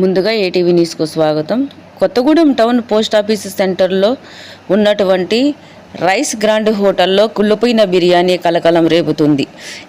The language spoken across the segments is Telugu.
ముందుగా ఏటీవీ న్యూస్కు స్వాగతం. కొత్తగూడెం టౌన్ పోస్ట్ ఆఫీస్ సెంటర్లో ఉన్నటువంటి రైస్ గ్రాండ్ హోటల్లో కుళ్ళిపోయిన బిర్యానీ కలకలం రేపుతుంది.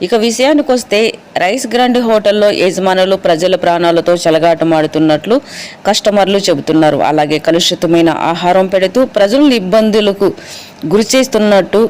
ఇక విషయానికి వస్తే రైస్ గ్రాండ్ హోటల్లో యజమానులు ప్రజల ప్రాణాలతో చెలగాటమాడుతున్నట్లు కస్టమర్లు చెబుతున్నారు. అలాగే కలుషితమైన ఆహారం పెడుతూ ప్రజలను ఇబ్బందులకు గురిచేస్తున్నట్టు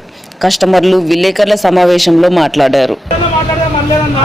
కస్టమర్లు విలేకరుల సమావేశంలో మాట్లాడారు ఏదైనా మాట్లాడితే మనలేదన్నా.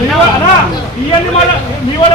మీ- అన్నా, ఇవన్నీ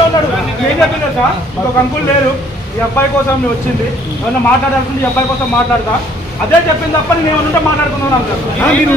ఉన్నాడు ఏం చెప్పింది సార్ ఇంకొక అంకుల్ లేరు ఈ అబ్బాయి కోసం నేను వచ్చింది ఏమన్నా మాట్లాడాల్సింది ఈ అబ్బాయి కోసం మాట్లాడతా అదే చెప్పింది తప్ప నేను ఏమన్నా మాట్లాడుకున్నాను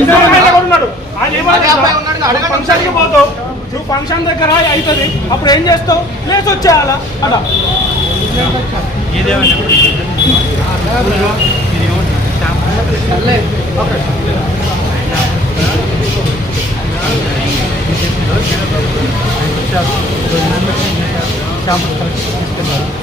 సార్ ఉన్నాడు ఆయన ఏమన్నా ఫంక్షన్కి పోతావు నువ్వు ఫంక్షన్ దగ్గర అవుతుంది అప్పుడు ఏం చేస్తావు లేచి వచ్చేయాలా అలా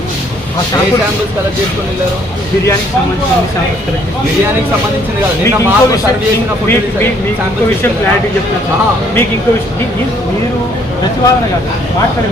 ఏ శాంపుల్స్ కలెక్ట్ చేసుకొని వెళ్ళారు? బిర్యానీకి సంబంధించిన శాంపుల్స్ కలెక్ట్ చేసి బిర్యానీకి సంబంధించింది కాదు నిన్న మీకు విషయం సర్వ్ చేసిన మీకు- క్లారిటీ చెప్తాను సార్. ఆహా. మీకు ఇంకో విషయం మీరు ప్రతివాదన కాదు మాట్లాడే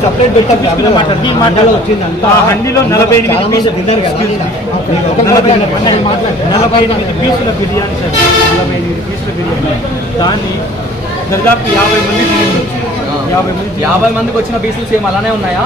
సపరేట్ మాటలో వచ్చింది హండీలో నలభై ఎనిమిది పీసులు. నలభై ఎనిమిది బిర్యానీ సార్. నలభై ఎనిమిది పీసుల బిర్యానీ. దాన్ని దాదాపు యాభై మంది ఉండొచ్చు. యాభై మందికి వచ్చిన పీసులు సేమ్ అలానే ఉన్నాయా?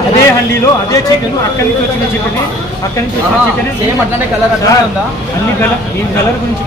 అదే- హండీలో అదే చికెన్ అక్కడి నుంచి వచ్చిన చికెన్ అక్కడి నుంచి వచ్చిన చికెన్. సేమ్ అట్లానే కలర్ అట్లానే ఉందా? అన్ని కలర్ నేను కలర్ గురించి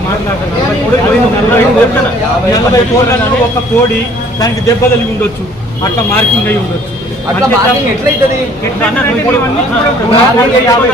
కోళ్ళలో ఒక కోడి దానికి దెబ్బ తగిలి ఉండొచ్చు. అట్లా మార్కింగ్ అయి ఉండొచ్చు. అట్లా తప్ప- ఎట్లయితది.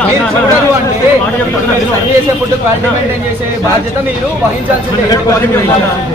మీరు చూడరు అంటే చేసే ఫుడ్ క్వాలిటీ మెయింటైన్ చేసే బాధ్యత మీరు వహించాల్సిందే.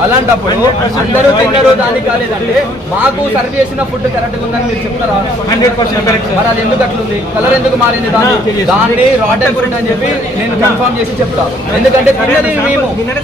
అలాంటప్పుడు అందరూ తిన్నారు దానికి కాలేదంటే మాకు సర్వ్ చేసిన ఫుడ్ కరెక్ట్గా ఉందని మీరు చెప్తారా? 100% correct, sir. మరి అది ఎందుకు అట్లుంది? కలర్ ఎందుకు మారింది దాన్ని దాన్ని రాటన్ ఫుడ్ అని చెప్పి నేను కన్ఫర్మ్ చేసి చెప్తా. ఎందుకంటే తిన్నది మేము తిన్నది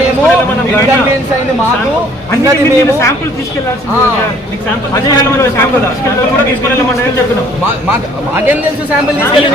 మేము ఇన్కన్వీనియన్స్ అయింది మాకు తిన్నది మేము. శాంపుల్ తీసుకెళ్ళాల్సింది మాకు తెలుసు శాంపిల్ తీసుకెళ్ళి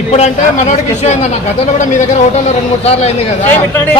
ఇప్పుడంటే మనోడికి ఇష్యూ అయిందన్న గతంలో కూడా మీ దగ్గర హోటల్లో రెండు మూడు సార్లు అయింది కదా ఇట్లాంటి-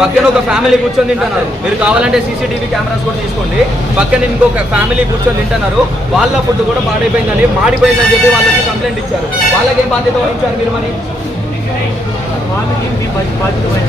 పక్కన ఒక ఫ్యామిలీ కూర్చొని తింటున్నారు. మీరు కావాలంటే సీసీటీవీ కెమెరాస్ కూడా తీసుకోండి. పక్కన ఇంకొక ఫ్యామిలీ కూర్చొని తింటున్నారు. వాళ్ళ ఫుడ్ కూడా పాడైపోయిందని మాడిపోయిందని చెప్పి వాళ్ళకి కంప్లైంట్ ఇచ్చారు. వాళ్ళకి ఏం బాధ్యత వహించారు మీరు మరి?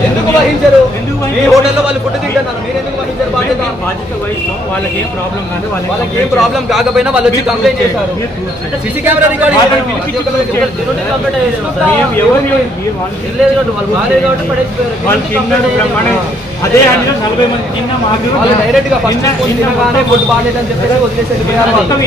ఎందుకు వహించరు? మీ? హోటల్లో వాళ్ళు ఫుడ్ తింటున్నారు. మీరు ఎందుకు వహించారు బాధ్యత? బాధ్యత వహిస్తాం. వాళ్ళకి ఏం ప్రాబ్లం కాదు వాళ్ళకి ఏం ప్రాబ్లం కాకపోయినా వాళ్ళు వచ్చి కంప్లైంట్ చేశారు సీసీ కెమెరా రికార్డింగ్ అదే హండిలో నలభై మంది ఆగిరు వాళ్ళు డైరెక్ట్గా ఫుడ్ ఫుడ్ బాగాలేదని చెప్పేసి వదిలేసి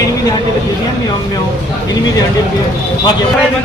ఎనిమిది హండ్రెడ్ బిర్యానీ మేము ఎనిమిది హండ్రెడ్ మాకు ఎవరైనా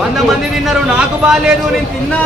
వంద మంది తిన్నారు నాకు బాగాలేదు నేను తిన్నా.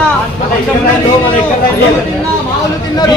తిన్నా మామూలు తిన్నారు?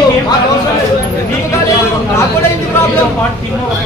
నాకు కూడా అయింది ప్రాబ్లం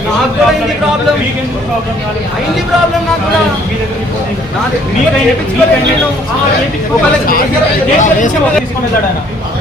నాకు కూడా అయింది ప్రాబ్లం అయింది నాకు కూడా.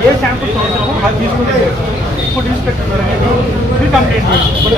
ఏ అవసరమో అది ఫుడ్ ఇన్స్పెక్టర్ కంప్లైంట్ చేయండి.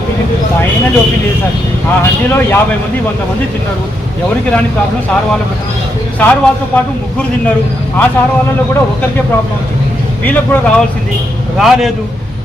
సార్ ఫైనల్ ఒపీనియన్ సార్ ఆ హండీలో యాభై మంది వంద మంది తిన్నారు. ఎవరికి రాని ప్రాబ్లం సార్ వాళ్ళకు సార్ వాళ్ళతో పాటు ముగ్గురు తిన్నారు. ఆ సార్ వాళ్ళలో కూడా ఒకరికే ప్రాబ్లం వచ్చింది. వీళ్ళకి కూడా రావాల్సింది రాలేదు.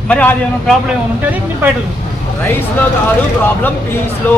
మరి అది ఏమైనా ప్రాబ్లం ఏమైనా ఉంటే అది మీరు బయట చూస్తారు రైస్లో కాదు ప్రాబ్లం పీస్లో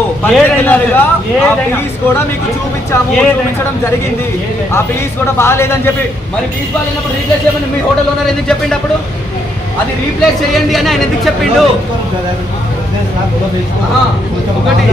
కూడా మీకు చూపించాము. చూపించడం జరిగింది. ఆ పీస్ కూడా బాగాలేదని చెప్పి మరి పీస్ బాగాలేనప్పుడు రీప్లేస్ చేయమని మీ హోటల్ ఓనర్ ఎందుకు చెప్పిండు అప్పుడు? అది రీప్లేస్ చేయండి అని ఆయన ఎందుకు చెప్పిండు? ఒకటి.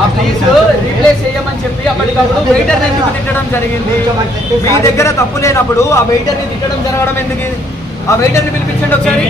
ఆ ప్లీజ్ రీప్లేస్ చేయమని చెప్పి అప్పటికప్పుడు వెయిటర్ తిట్టడం జరిగింది? మీ దగ్గర తప్పు లేనప్పుడు ఆ వెయిటర్ని తిట్టడం జరగడం ఎందుకు? ఆ వెయిటర్ని పిలిపించండి ఒకసారి.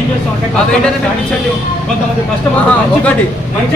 ఆ వెయిటర్ని పిలిపించండి. కొంతమంది కస్టమర్ ఒకటి.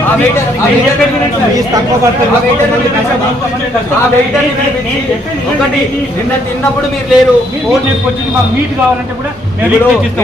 ఆ వెయిటర్ ఆ వెయిటర్ని ఫీజు తక్కువ పడుతుంది. ఆ వెయిటర్ని పిలిపించండి. ఆ వెయిటర్ని పిలిపించి ఒకటి. నిన్న తిన్నప్పుడు మీరు లేరు. ఫోన్ వచ్చి మాకు మీట్ కావాలంటే కూడా మేము రిక్వెస్ట్ చేస్తూ.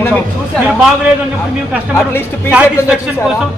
మీరు బాగలేదు అన్నప్పుడు మీరు కస్టమర్ సాటిస్ఫాక్షన్ చూసారా? కోసం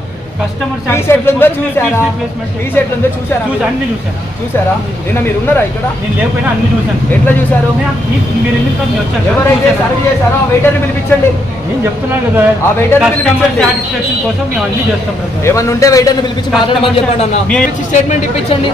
కస్టమర్ టీ షర్ట్లు ఉందో చూసారా? టీ షర్ట్లు ఉందో చూసారా చూసి? అన్ని చూసాను. చూసారా? నిన్న మీరు ఉన్నారా ఇక్కడ? నేను లేకపోయినా అన్ని చూసాను. ఎట్లా చూసారు? మీరు ఎందుకు ఎవరైతే. సర్వ్ చేశారో ఆ వెయిటర్ని పిలిపించండి. నేను చెప్తున్నాను కదా ఆ పిలిపించండి. సాటిస్ఫాక్షన్ కోసం మేము అన్ని చేస్తాం. ఏమన్నా ఉంటే వెయిటర్ని పిలిపించి మాట్లాడమని చెప్పండి అన్న. మీ- స్టేట్మెంట్ ఇప్పించండి.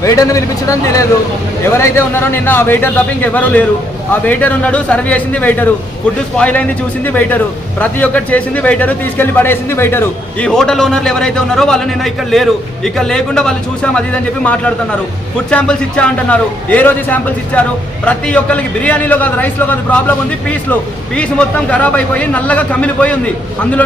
వెయిటర్ని పిలిపించడం తెలియదు. ఎవరైతే ఉన్నారో నిన్న ఆ వెయిటర్ తప్ప ఇంకెవరూ లేరు. ఆ వెయిటర్ ఉన్నాడు సర్వ్ చేసింది వెయిటరు. ఫుడ్ స్పాయిల్ అయింది చూసింది వెయిటరు. ప్రతి ఒక్కటి చేసింది వెయిటరు తీసుకెళ్ళి పడేసింది వెయిటరు. ఈ హోటల్ ఓనర్లు ఎవరైతే ఉన్నారో వాళ్ళు నిన్న ఇక్కడ లేరు. ఇక్కడ లేకుండా వాళ్ళు చూసాం అది ఇది అని చెప్పి మాట్లాడుతున్నారు. ఫుడ్ శాంపిల్స్ ఇచ్చా అంటున్నారు. ఏ రోజు శాంపిల్స్ ఇచ్చారు? ప్రతి ఒక్కరికి బిర్యానీలో కాదు రైస్లో కాదు ప్రాబ్లం ఉంది పీస్లో. పీస్ మొత్తం ఖరాబ్ అయిపోయి నల్లగా కమిలిపోయి ఉంది. అందులో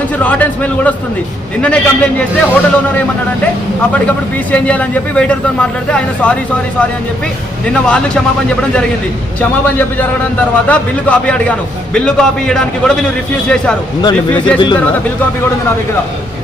నుంచి రాట్ అండ్ స్మెల్ కూడా వస్తుంది. నిన్ననే కంప్లైంట్ చేస్తే హోటల్ ఓనర్ ఏమన్నాడంటే అప్పటికప్పుడు పీస్ చేంజ్ చేయాలని చెప్పి వెయిటర్తో మాట్లాడితే ఆయన సారీ సారీ సారీ అని చెప్పి నిన్న వాళ్ళు క్షమాపణ చెప్పడం జరిగింది. క్షమాపణ చెప్పి జరగడం తర్వాత బిల్లు కాపీ అడిగాను. బిల్లు కాపీ ఇవ్వడానికి కూడా వీళ్ళు రిఫ్యూజ్ చేశారు. రిఫ్యూజ్ చేసిన తర్వాత బిల్ కాపీ కూడా ఉంది నా దగ్గర.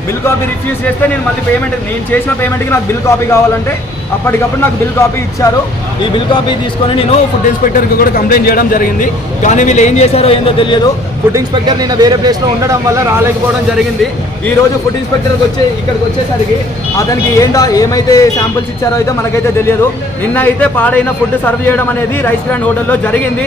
బిల్ కాపీ రిఫ్యూజ్ చేస్తే నేను మళ్ళీ పేమెంట్ నేను చేసిన పేమెంట్కి నాకు బిల్ కాపీ కావాలంటే అప్పటికప్పుడు నాకు బిల్ కాపీ ఇచ్చారు. ఈ బిల్ కాపీ తీసుకొని నేను ఫుడ్ ఇన్స్పెక్టర్కి కూడా కంప్లైంట్ చేయడం జరిగింది. కానీ వీళ్ళు ఏం చేశారో ఏందో తెలియదు. ఫుడ్ ఇన్స్పెక్టర్ నేను వేరే ప్లేస్లో ఉండడం వల్ల రాలేకపోవడం జరిగింది. ఈ రోజు ఫుడ్ ఇన్స్పెక్టర్కి వచ్చే ఇక్కడికి వచ్చేసరికి అతనికి ఏందా ఏమైతే శాంపిల్స్ ఇచ్చారో అయితే మనకైతే తెలియదు. నిన్న అయితే పాడైన ఫుడ్ సర్వ్ చేయడం అనేది రైస్ గ్రాండ్ హోటల్లో జరిగింది.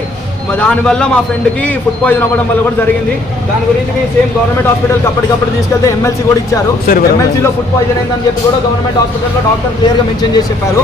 దానివల్ల మా ఫ్రెండ్కి ఫుడ్ పాయిజన్ అవ్వడం వల్ల కూడా జరిగింది. దాని గురించి మీ సేమ్ గవర్నమెంట్ హాస్పిటల్కి అప్పటికప్పుడు తీసుకెళ్తే ఎమ్మెల్సీ కూడా ఇచ్చారు. ఎమ్మెల్సీలో ఫుడ్ పాయిజన్ అయిందని చెప్పి కూడా గవర్నమెంట్ హాస్పిటల్లో డాక్టర్ క్లియర్గా మెన్షన్ చేసి చెప్పారు.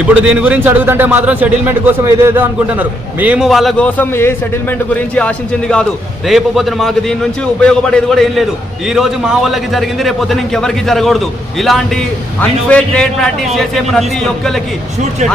ఇప్పుడు దీని గురించి అడుగుతుంటే మాత్రం సెటిల్మెంట్ కోసం ఏదేదో అనుకుంటున్నారు. మేము వాళ్ళ కోసం ఏ సెటిల్మెంట్ గురించి ఆశించింది కాదు. రేపు పొద్దున మాకు దీని నుంచి ఉపయోగపడేది కూడా ఏం లేదు. ఈ రోజు మా వాళ్ళకి జరిగింది రేపు పొద్దున ఇంకెవరికి జరగకూడదు. ఇలాంటి అన్ఫేర్ ట్రేడ్ ప్రాక్టీస్ చేసే ప్రతి ఒక్కరికి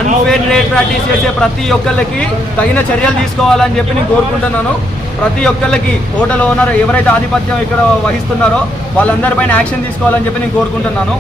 అన్ఫేర్ ట్రేడ్ ప్రాక్టీస్ చేసే ప్రతి ఒక్కరికి తగిన చర్యలు తీసుకోవాలని చెప్పి నేను కోరుకుంటున్నాను. ప్రతి ఒక్కరికి హోటల్ ఓనర్ ఎవరైతే ఆధిపత్యం ఇక్కడ వహిస్తున్నారో వాళ్ళందరిపైన యాక్షన్ తీసుకోవాలని చెప్పి నేను కోరుకుంటున్నాను.